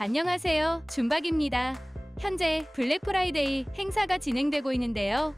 안녕하세요. 준박입니다. 현재 블랙 프라이데이 행사가 진행되고 있는데요.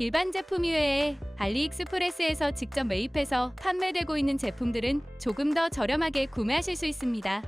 일반 제품 이외에 알리익스프레스에서 직접 매입해서 판매되고 있는 제품들은 조금 더 저렴하게 구매하실 수 있습니다.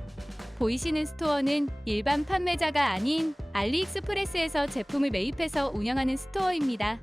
보이시는 스토어는 일반 판매자가 아닌 알리익스프레스에서 제품을 매입해서 운영하는 스토어입니다.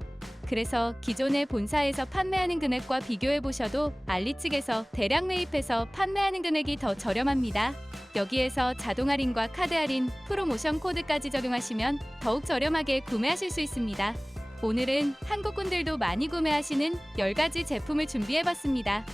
그래서 기존의 본사에서 판매하는 금액과 비교해 보셔도 알리 측에서 대량 매입해서 판매하는 금액이 더 저렴합니다. 여기에서 자동 할인과 카드 할인, 프로모션 코드까지 적용하시면 더욱 저렴하게 구매하실 수 있습니다. 오늘은 한국분들도 많이 구매하시는 10가지 제품을 준비해봤습니다.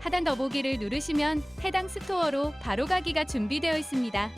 하단 더보기를 누르시면 해당 스토어로 바로 가기가 준비되어 있습니다.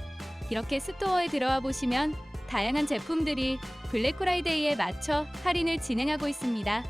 이렇게 스토어에 들어와 보시면 다양한 제품들이 블랙 프라이데이에 맞춰 할인을 진행하고 있습니다.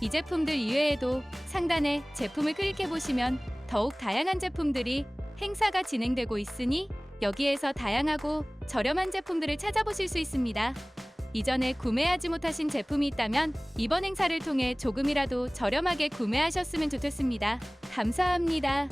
이 제품들 이외에도 상단에 제품을 클릭해 보시면 더욱 다양한 제품들이 행사가 진행되고 있으니 여기에서 다양하고 저렴한 제품들을 찾아보실 수 있습니다. 이전에 구매하지 못하신 제품이 있다면 이번 행사를 통해 조금이라도 저렴하게 구매하셨으면 좋겠습니다. 감사합니다.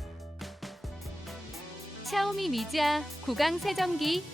샤오미 미지아 구강 세정기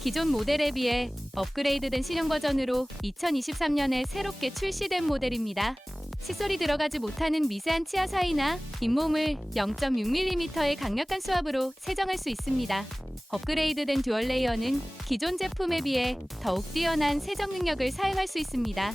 기존 모델에 비해 업그레이드된 신형 버전으로 2023년에 새롭게 출시된 모델입니다. 칫솔이 들어가지 못하는 미세한 치아 사이나 잇몸을 0.6mm의 강력한 수압으로 세정할 수 있습니다. 업그레이드된 듀얼 레이어는 기존 제품에 비해 더욱 뛰어난 세정 능력을 사용할 수 있습니다.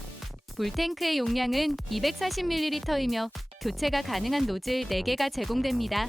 물탱크의 용량은 240ml이며 교체가 가능한 노즐 4개가 제공됩니다.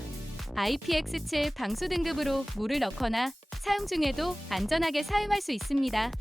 IPX7 방수 등급으로 물을 넣거나 사용 중에도 안전하게 사용할 수 있습니다.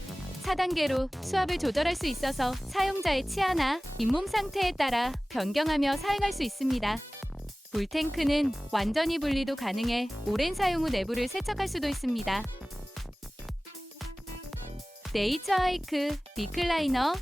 4단계로 수압을 조절할 수 있어서 사용자의 치아나 잇몸 상태에 따라 변경하며 사용할 수 있습니다. 물탱크는 완전히 분리도 가능해 오랜 사용 후 내부를 세척할 수도 있습니다. 네이처 하이크 리클라이너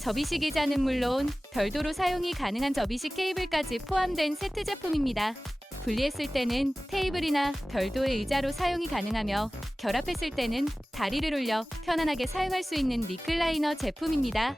접이식 의자는 물론 별도로 사용이 가능한 접이식 케이블까지 포함된 세트 제품입니다. 분리했을 때는 테이블이나 별도의 의자로 사용이 가능하며 결합했을 때는 다리를 올려 편안하게 사용할 수 있는 리클라이너 제품입니다.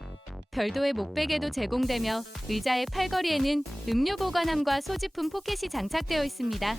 별도의 목베개도 제공되며 의자의 팔걸이에는 음료 보관함과 소지품 포켓이 장착되어 있습니다.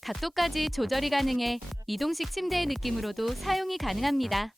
각도까지 조절이 가능해 이동식 침대의 느낌으로도 사용이 가능합니다.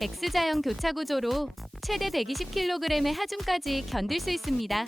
X자형 교차 구조로 최대 120kg의 하중까지 견딜 수 있습니다.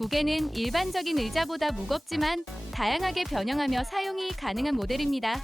무게는 일반적인 의자보다 무겁지만 다양하게 변형하며 사용이 가능한 모델입니다.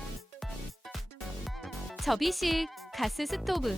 접이식 가스 스토브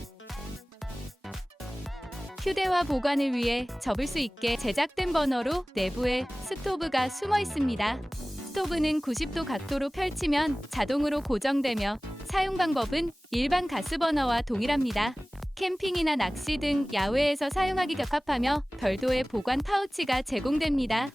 휴대화 보관을 위해 접을 수 있게 제작된 버너로 내부에 스토브가 숨어 있습니다. 스토브는 90도 각도로 펼치면 자동으로 고정되며 사용 방법은 일반 가스 버너와 동일합니다. 캠핑이나 낚시 등 야외에서 사용하기 적합하며 별도의 보관 파우치가 제공됩니다.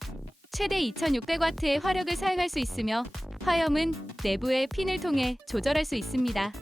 최대 2600W의 화력을 사용할 수 있으며 화염은 내부의 핀을 통해 조절할 수 있습니다.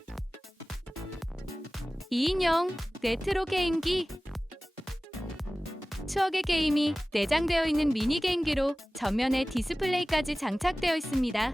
2인용 레트로 게임기 추억의 게임이 내장되어 있는 미니 게임기로 전면에 디스플레이까지 장착되어 있습니다.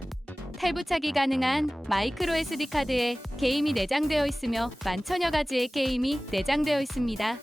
탈부착이 가능한 마이크로 SD 카드에 게임이 내장되어 있으며 만천여 가지의 게임이 내장되어 있습니다.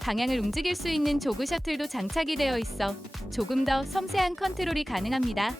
방향을 움직일 수 있는 조그 셔틀도 장착이 되어 있어 조금 더 섬세한 컨트롤이 가능합니다.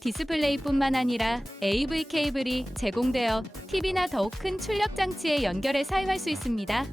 디스플레이뿐만 아니라 AV 케이블이 제공되어 TV나 더욱 큰 출력 장치에 연결해 사용할 수 있습니다.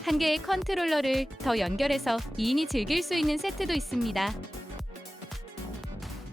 한 개의 컨트롤러를 더 연결해서 2인이 즐길 수 있는 세트도 있습니다.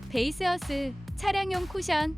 베이스어스 차량용 쿠션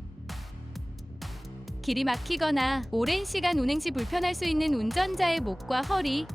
길이 막히거나 오랜 시간 운행 시 불편할 수 있는 운전자의 목과 허리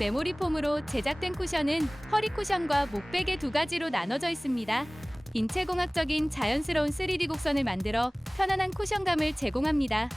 메모리 폼으로 제작된 쿠션은 허리 쿠션과 목베개 두 가지로 나눠져 있습니다. 인체공학적인 자연스러운 3D 곡선을 만들어 편안한 쿠션감을 제공합니다.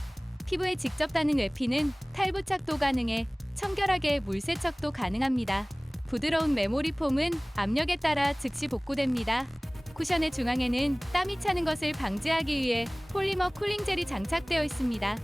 피부에 직접 닿는 외피는 탈부착도 가능해 청결하게 물 세척도 가능합니다. 부드러운 메모리 폼은 압력에 따라 즉시 복구됩니다. 쿠션의 중앙에는 땀이 차는 것을 방지하기 위해 폴리머 쿨링 젤이 장착되어 있습니다.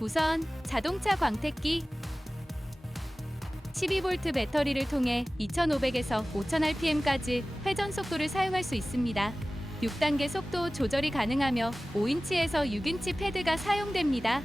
우선 자동차 광택기 12V 배터리를 통해 2500에서 5000rpm까지 회전 속도를 사용할 수 있습니다. 6단계 속도 조절이 가능하며 5인치에서 6인치 패드가 사용됩니다.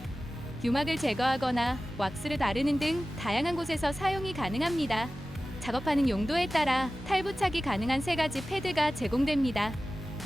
유막을 제거하거나 왁스를 다르는 등 다양한 곳에서 사용이 가능합니다. 작업하는 용도에 따라 탈부착이 가능한 세 가지 패드가 제공됩니다.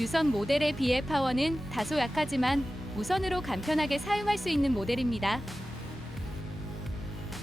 유선 모델에 비해 파워는 다소 약하지만 무선으로 간편하게 사용할 수 있는 모델입니다.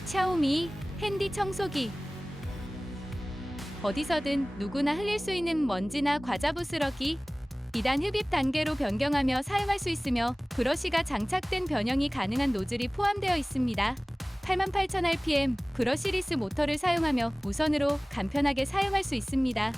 샤오미 핸디 청소기 어디서든 누구나 흘릴 수 있는 먼지나 과자 부스러기 2단 흡입 단계로 변경하며 사용할 수 있으며 브러쉬가 장착된 변형이 가능한 노즐이 포함되어 있습니다. 88,000rpm 브러쉬리스 모터를 사용하며 무선으로 간편하게 사용할 수 있습니다.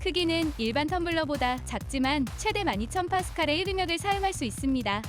크기는 일반 텀블러보다 작지만 최대 12,000파스칼의 흡입력을 사용할 수 있습니다.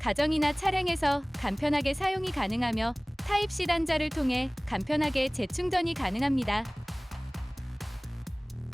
가정이나 차량에서 간편하게 사용이 가능하며 타입C 단자를 통해 간편하게 재충전이 가능합니다.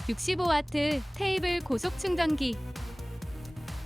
65W 테이블 고속 충전기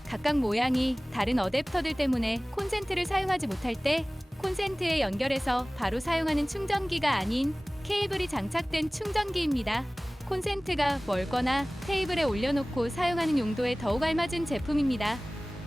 각각 모양이 다른 어댑터들 때문에 콘센트를 사용하지 못할 때 콘센트에 연결해서 바로 사용하는 충전기가 아닌 케이블이 장착된 충전기입니다. 콘센트가 멀거나 테이블에 올려놓고 사용하는 용도에 더욱 알맞은 제품입니다.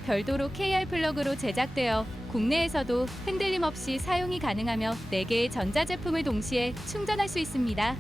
별도로 KR 플러그로 제작되어 국내에서도 흔들림 없이 사용이 가능하며 4개의 전자제품을 동시에 충전할 수 있습니다.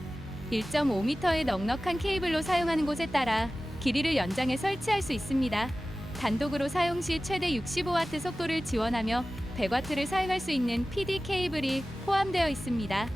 1.5m의 넉넉한 케이블로 사용하는 곳에 따라 길이를 연장해 설치할 수 있습니다. 단독으로 사용 시 최대 65W 속도를 지원하며 100W를 사용할 수 있는 PD 케이블이 포함되어 있습니다.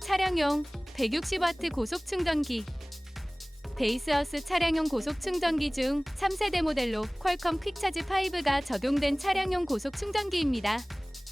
차량용 160W 고속 충전기 베이스어스 차량용 고속 충전기 중 3세대 모델로 퀄컴 퀵차지 5가 적용된 차량용 고속 충전기입니다.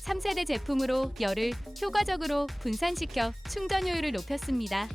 3세대 제품으로 열을 효과적으로 분산시켜 충전 효율을 높였습니다.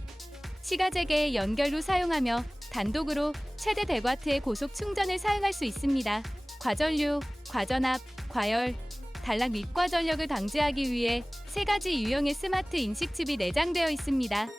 시가제계 연결 로 사용하며 단독으로 최대 100W의 고속 충전을 사용할 수 있습니다. 과전류, 과전압, 과열, 단락 및 과전력을 방지하기 위해 세 가지 유형의 스마트 인식칩이 내장되어 있습니다.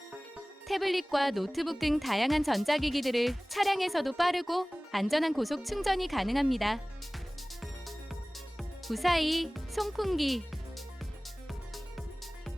태블릿과 노트북 등 다양한 전자기기들을 차량에서도 빠르고 안전한 고속 충전이 가능합니다. 무사히 송풍기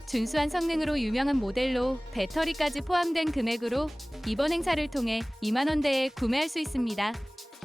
준수한 성능으로 유명한 모델로 배터리까지 포함된 금액으로 이번 행사를 통해 2만 원대에 구매할 수 있습니다.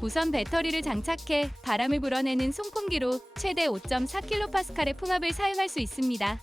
무선 배터리를 장착해 바람을 불어내는 송풍기로 최대 5.4kPa의 풍압을 사용할 수 있습니다.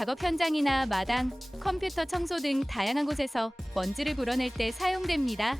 작업 현장이나 마당, 컴퓨터 청소 등 다양한 곳에서 먼지를 불어낼 때 사용됩니다.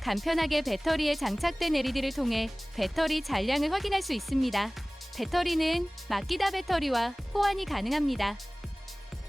간편하게 배터리에 장착된 LED를 통해 배터리 잔량을 확인할 수 있습니다. 배터리는 마키다 배터리와 호환이 가능합니다.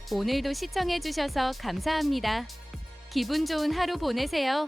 오늘도 시청해주셔서 감사합니다. 기분 좋은 하루 보내세요.